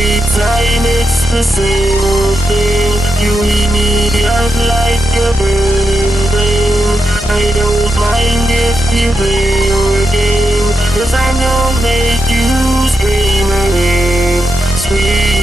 Every time it's the same old thing. You immediately like a burning flame I don't mind if you play your game Cause I know make you scream again Scream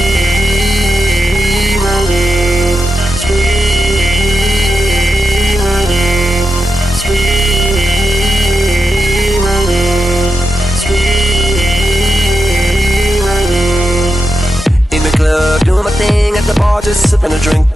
just sipping a drink.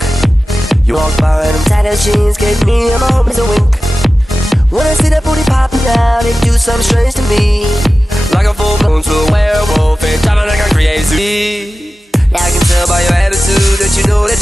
You walk by and them tight ass jeans gave me and my homies a wink. When I see that booty popping out, it do something strange to me. Like a full moon to a werewolf, and driving like I'm crazy. Now I can tell by your attitude that you know that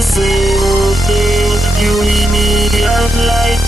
You immediately like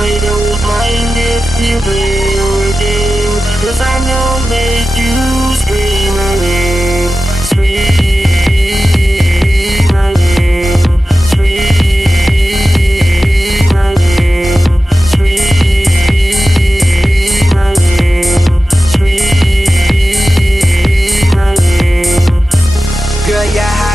I don't mind if you play Cause I know make you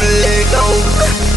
two Lego.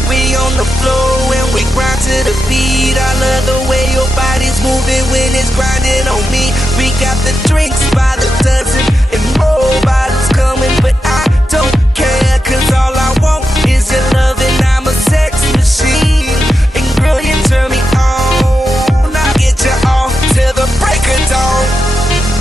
We on the floor and we grind to the beat. I love the way your body's moving when it's grinding on me. We got the drinks by the dozen and more bottles coming, but I don't care, cause all I want is your love and I'm a sex machine. And girl, you turn me on. I'll get you off till the break of dawn.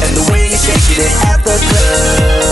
And the way you're shaking it at the club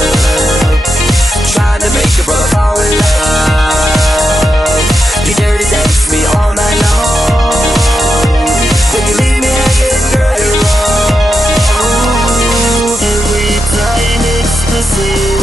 it's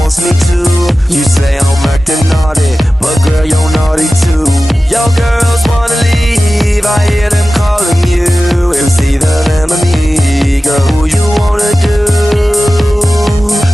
wants me too. You say I'm acting naughty, but girl, you're naughty too. Your girls wanna leave, I hear them calling you. It's either them or me, girl, who you wanna do?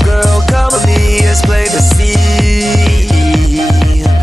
Girl, come with me, let's play the sea.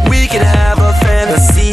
We can have a fantasy.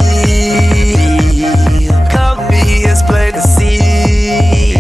Come with me, let's play the sea.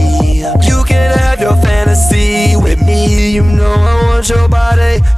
You can have your fantasy with me. You know I want your body.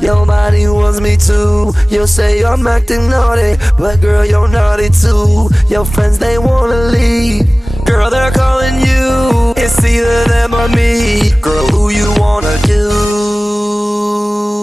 Your body wants me too You say I'm acting naughty But girl, you're naughty too. Your friends, they wanna leave. Girl, they're calling you. It's either them or me. Girl, who you wanna do?